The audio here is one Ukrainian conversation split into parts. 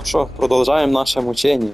Ну що, продовжаємо наше мучення.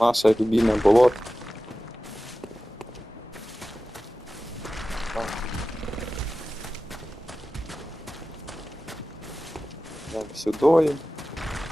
Наше любиме болото. Йдемо сюди,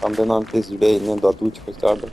там де нам піздюлей не дадуть хоча б.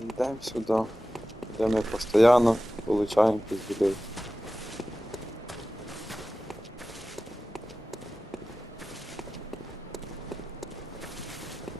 Йдемо сюди, де ми постійно получаємо піздюлей.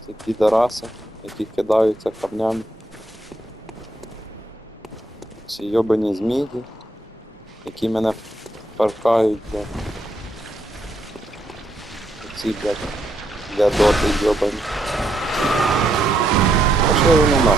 Ці підараси, які кидаються камнями. Ці йобані зміді, які мене паркають, блядь. Ці, блядь, для доти йобані. А що я не на?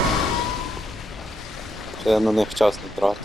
Що я на них час не тратив.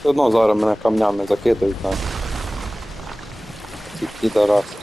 Все одно зараз мене камнями закидають на ці підараси.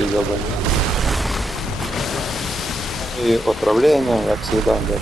Йобані. І отравлення, як завжди, блядь.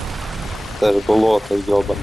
Теж болото йобане.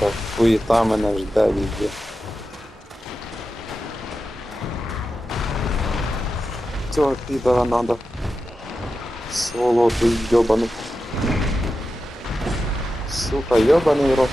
Це хуєта мене жде везде. Цього підора надо. Сволоту йобану. Сука, йобаний рот.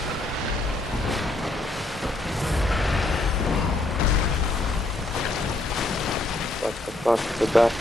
Так, так, так,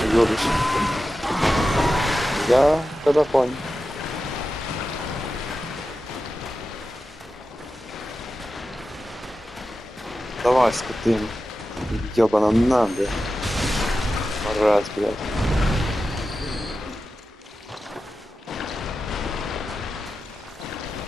тебе любиш. Я тебе понял. Давай, скотина. Ёбана надо. Раз, блядь.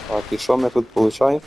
Так, і що ми тут получаємо?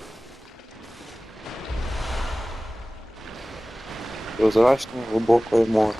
Прозрачне глибоке море.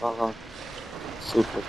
Ага. Супер.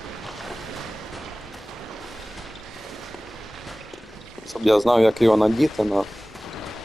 Щоб я знав, як його надіти, на...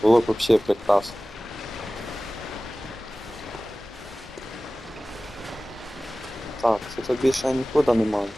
було б взагалі прекрасно. Так, це більше нікуди немає.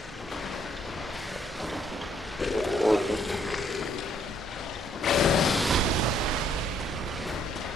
От.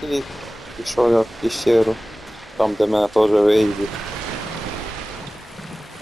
І пішов я в піщеру, там де мене теж виїздять.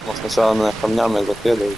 Ну, спочатку мене камнями закидають.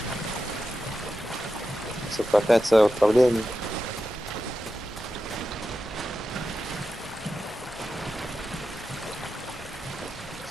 Сука, опять це отравлення.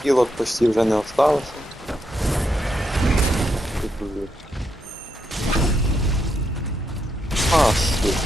Хілок почти вже не осталося. А, сука.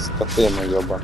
Скотина йоба.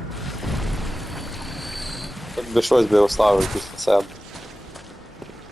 Хоч би щось би оставив після себе.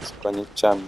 Сука, нікчемно.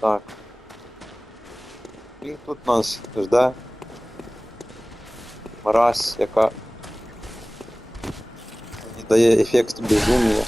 Так. І тут нас жде мразь, яка дає ефект безумія.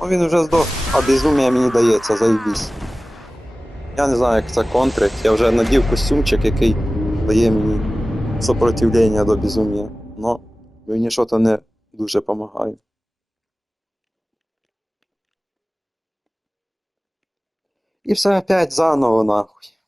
Ну він вже здох, а безумія мені дається, заїбісь. Я не знаю, як це контрить. Я вже надів костюмчик, який дає мені сопротивлення до безумія. Но мені що то не дуже допомагає. І все опять заново нахуй.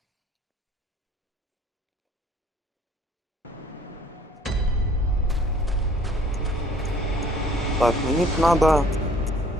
Так, мені треба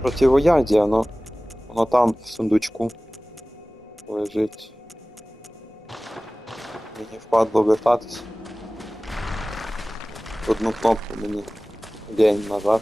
противоядие, но воно там в сундучку лежить. Мені впадло вертатись. Одну кнопку мені день назад.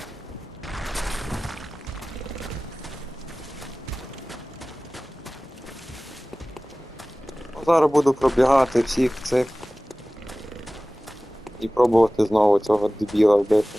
Ну, Зараз буду пробігати всіх цих і пробувати знову цього дебіла вбити.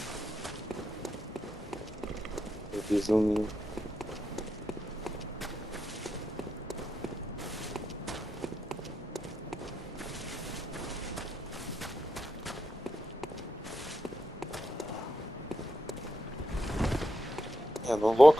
Безумію.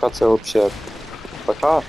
Не, ну лока це вообще така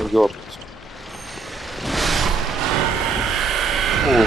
уйобка. У,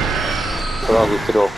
сразу трьох.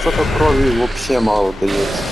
що-то крові взагалі мало дається.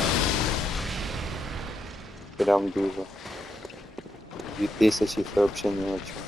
Прям дуже. 2000 це взагалі ні о чому.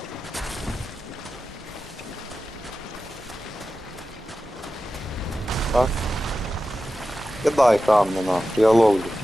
Так. Кидай камни нахуй, я ловлю.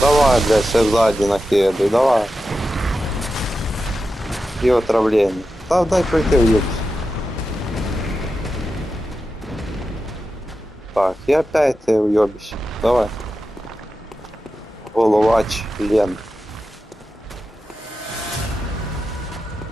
Давай, блядь, ще ззаді накидай, давай. І отравлення. Та дай пройти в Так, и опять ты уебище. Давай. Головач Лен.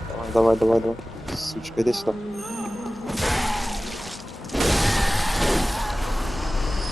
Давай, давай, давай, давай. Сучка, иди сюда.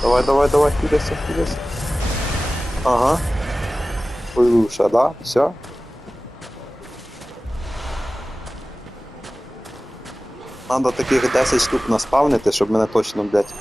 Давай, давай, давай, хиляйся, хиляйся. Ага. Лучше, да? Все? Надо таких 10 штук наспавнити, щоб мене точно, блядь,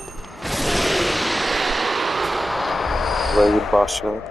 заїбашили.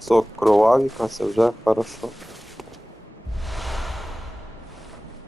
Сок кровавіка, це вже хорошо.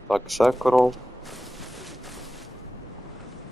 Так, ще кров.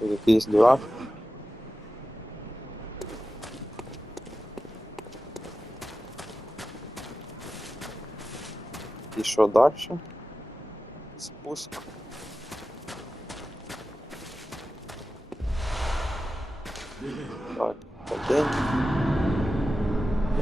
Якийсь дурак. І що далі? Спуск. Так, один.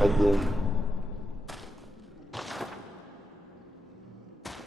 Один.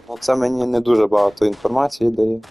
Ну це мені не дуже багато інформації дає.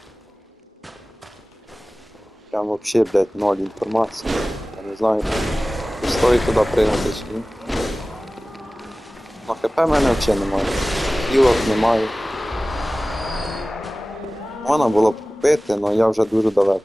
Прям вообще, блядь, ноль інформації. Я не знаю, чи стоїть туди пригнути чи ні. Ну ХП мене взагалі немає. Хілок немає. Можна було б купити, але я вже дуже далеко.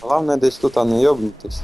Главное десь тут а не йобнутись.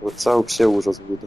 Оце взагалі ужас буде.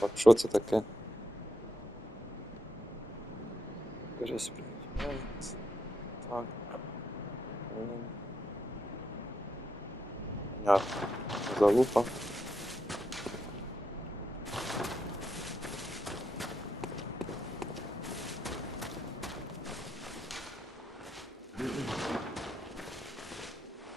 Так, що це таке? Скажи Понятно. Залупа.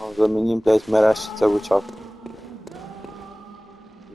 А вже мені, блядь, мерещиться в очах.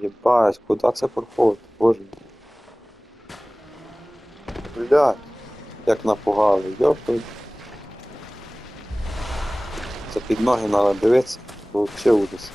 Єбать, куди це проходить? Боже. Блядь, як напугали, йопай. Це під ноги треба дивитися, бо взагалі ужас.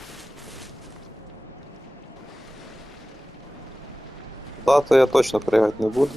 То я точно пригати не буду.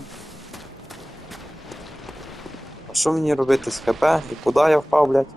А що мені робити з ХП? І куди я впав, блядь?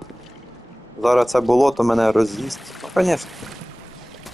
Зараз це болото мене роз'їсть. Ну, звісно.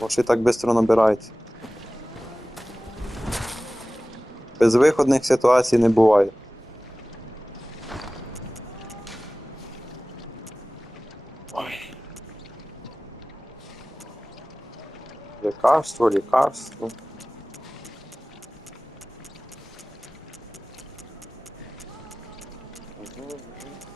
Може і так швидко набирається. Безвиходних ситуацій не буває. Лікарство, лікарство.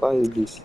Заєбісь.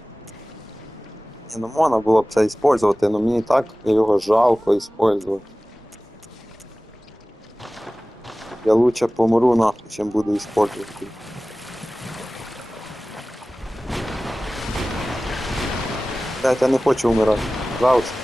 Ну можна було б це використовувати, але мені так його жалко використовувати. Я лучше помру нахуй, чем буду испортить. Блять, я не хочу умирать. Пожалуйста.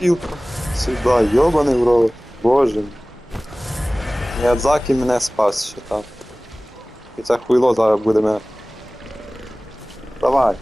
Пілка. Сюда, йобаний в рот. Боже мій. Міядзакі мене спас ще так. І це хуйло зараз буде мене. Давай.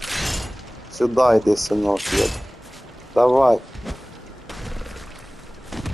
Сюда йди, синок, йоб. Давай.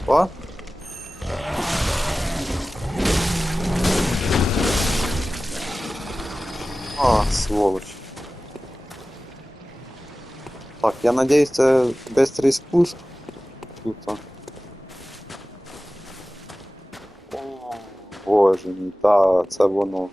О? А, сволочь. Так, я надеюсь, це быстрый спуск. тут. О, боже мій, та це воно.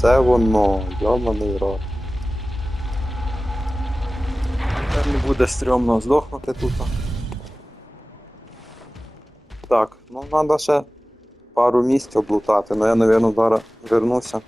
Це воно, йоманий рот. Це не буде стрьомно здохнути тут. Так, ну треба ще пару місць облутати, але я, мабуть, зараз вернуся.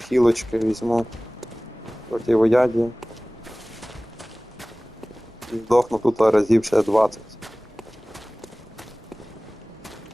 Хілочки візьму. Противояді здохну тут разів ще 20.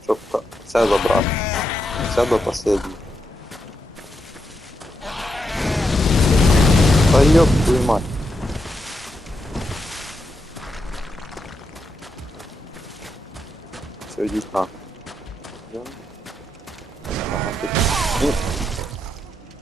Щоб це забрати. Це до последнього. Та йоп твою мать. Все, йдіть на.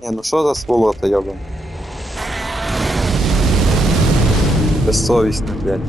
Ні. Ну що за сволота, йобан? Безсовісно, блядь.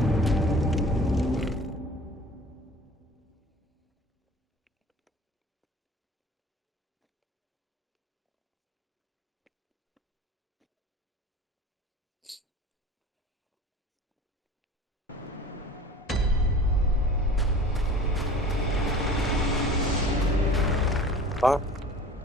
Так,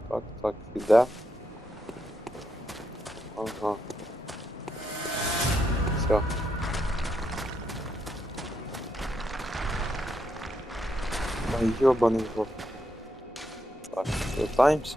так, так, іде. Ага. Все. Ой, ёбаный рот. Так, вертаємося.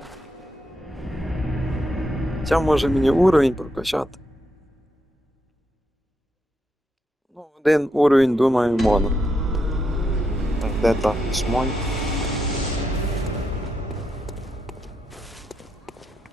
Хоча може мені уровень прокачати. Ну, один уровень, думаю, можна. Так, де та шмонь?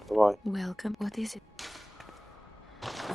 Давай. Welcome. What is it?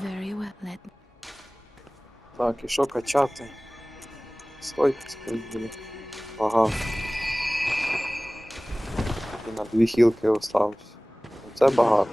Very well. Let me. Так, і що качати? Стой, стой, блін. Ага. На дві хілки остався. Це багато.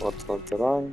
От забираємо.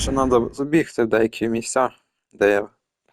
Що треба забігти в деякі місця, де я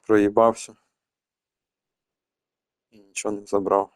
проїбався. І нічого не забрав.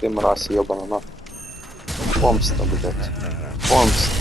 Ти мразь йобана на. Помста, блядь. Помста.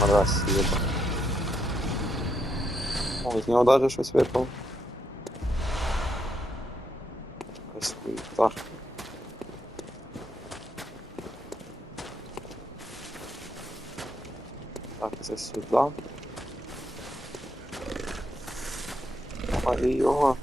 Мразь йобана. О, з нього даже щось випало. Ось так. Так, це сюди. А і його.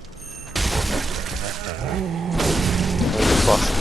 Ой, Паша.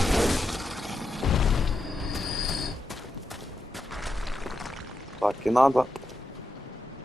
Так, і надо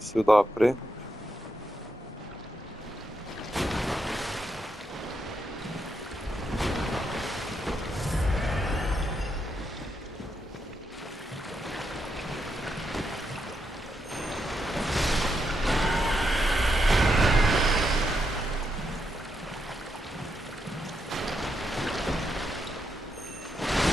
сюди пригнути.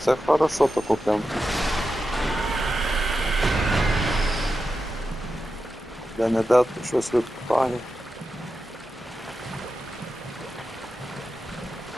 Це хорошо тако прям. Де не де тут щось випадає.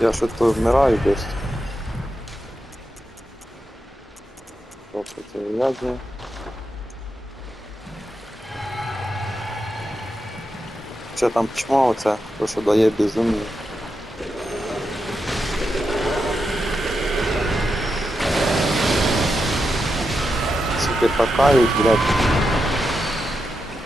Я швидко вмираю десь. Тобто це ядні. Ще там чмо оце, то що дає безумні. Тільки какають, блядь.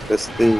Пести.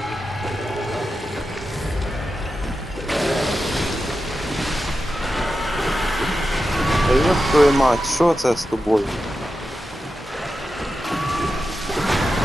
Та ёб твою мать, що це з тобою?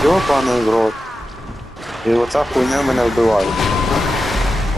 Йопаний в рот. І оця хуйня мене вбиває.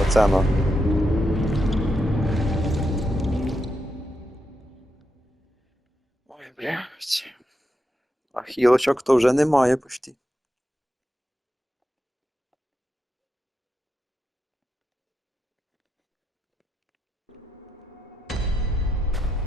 Оце на. Ой, блядь. А хілочок то вже немає почти.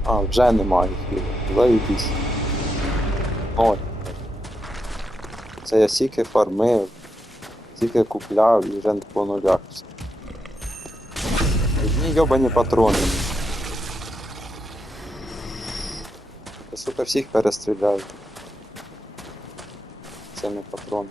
А, вже немає хілок. Заїбісь. Ой. Це я стільки фармив, стільки купляв і вже по нулях. Одні йобані патрони. Я, сука, всіх перестріляю. Цими патронами.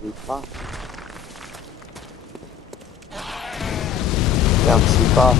Світа. Прям світа.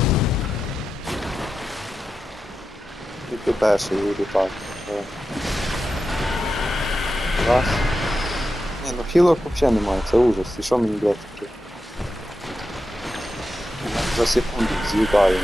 Тільки перший вилітав. Е. Раз. Ні, ну хілок взагалі немає, це ужас. І що мені блядь? За секунду з'їдаю.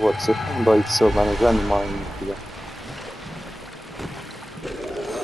Вот, секунда і все, в мене вже немає ніхуя.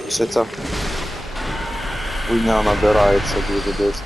І ще ця хуйня набирається дуже десь.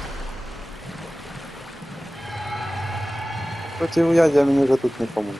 Противоядя мені вже тут не поможе.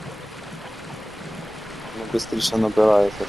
Ну, быстріше набирається.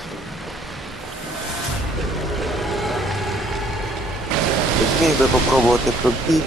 Тут міг би попробувати пробіг.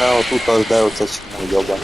Мене отут аж де оце йоба.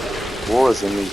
Боже мій.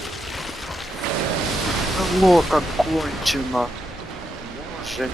Лока кончена. Боже.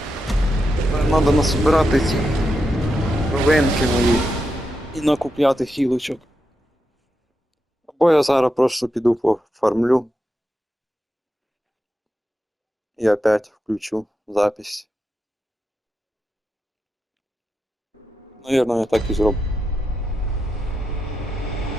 Треба насобирати ці новинки мої. І накупляти хілочок. Або я зараз просто піду пофармлю. І опять включу запись. Наверное, я так і зроблю.